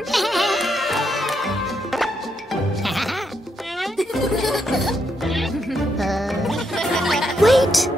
Wait!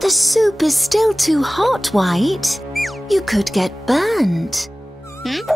The soup is still too hot, White. You could get burned. Hmm?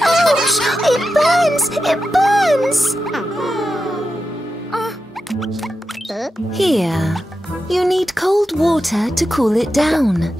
Ouch! It burns! It burns! Here, you need cold water to cool it down.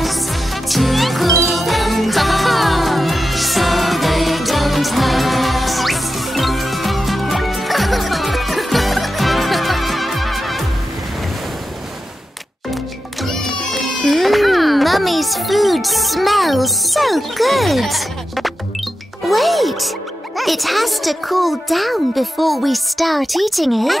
to cool down before we start eating it.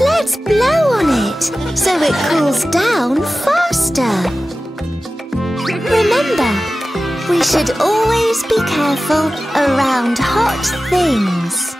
Let's blow on it so it cools down faster. Remember, we should always be careful around hot things.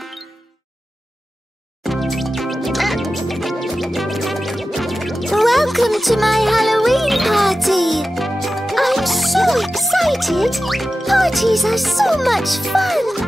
Welcome to my Halloween party! I'm so excited! Parties are so much fun!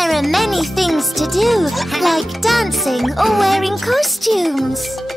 There are many things to do, like dancing or wearing costumes.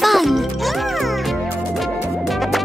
Fun.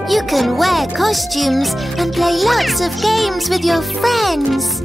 You can wear costumes and play lots of games with your friends.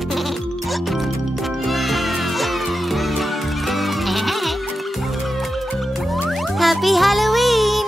Happy Halloween!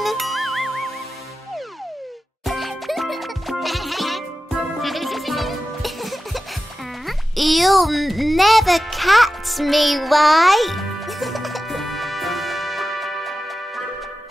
You'll never catch me, why?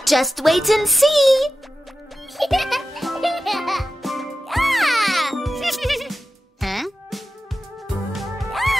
Just wait and see.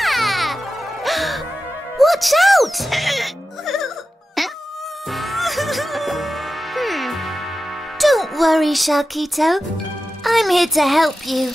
Watch out! Hmm. Don't worry, Sharkito. I'm here to help you.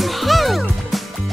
Some help.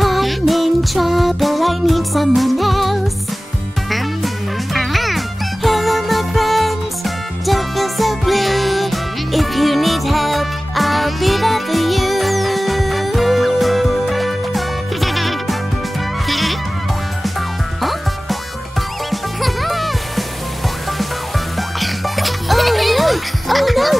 I'm in trouble, I need someone else.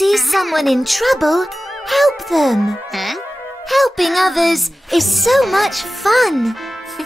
See someone in trouble, help them. Helping others is so much fun.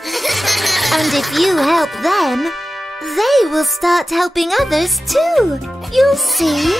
and if you help them, they will start helping others too. You'll see.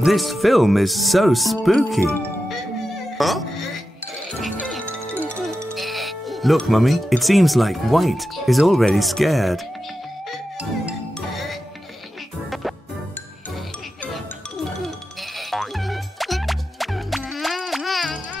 This film is so spooky. Look, Mummy, it seems like White is already scared.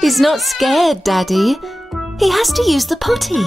He's not scared, Daddy. He has to use the potty.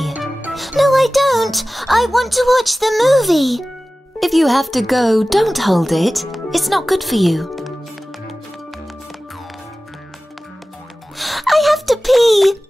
No, I don't. I want to watch the movie. If you have to go, don't hold it. It's not good for you. I have to pee.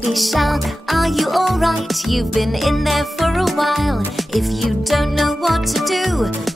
Baby shark, are you alright? You've been in there for a while. If you don't know what to do,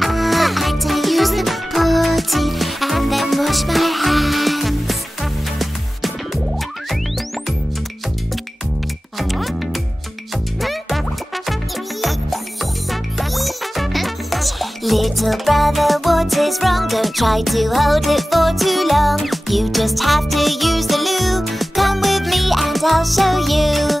to hold it for too long. You just have to use the loo. Come with me and I'll show you.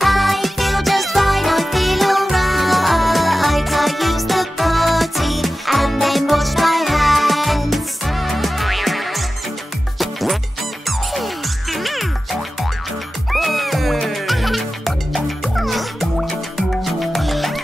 I feel just fine, I feel alright. I use the potty and then wash my hands.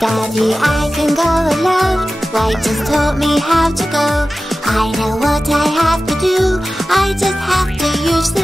Daddy, I can go alone. White just taught me how to go. I know what I have to do. I just have to use the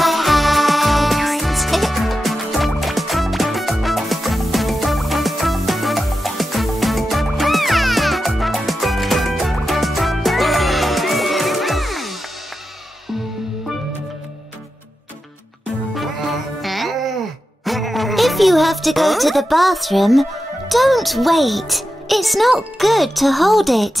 the bathroom, don't wait. It's not good to hold it.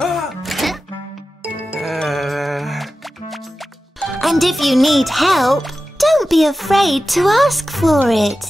Uh. And if you need help, don't be afraid to ask for it.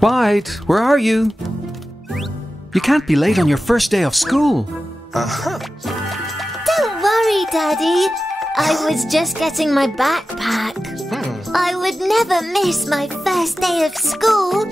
White, where are you? You can't be late on your first day of school. Don't worry, Daddy. I was just getting my backpack. Hmm. I would never miss my first day of school.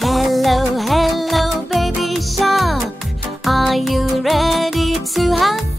Hello, hello, baby shark. Are you ready to have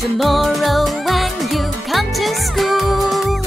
tomorrow when you come to school.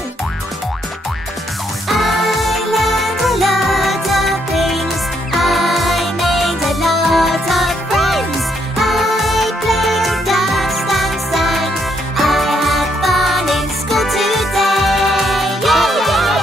I learned a lot of things. I made a lot of friends. I played, danced, and sang. I had fun in school today. Yeah, yeah,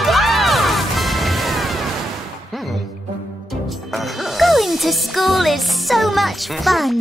yeah. Going to school is so much fun.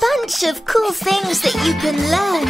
bunch of cool things that you can learn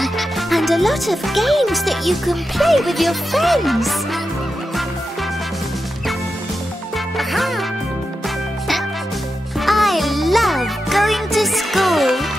and a lot of games that you can play with your friends. Uh-huh. I love going to school.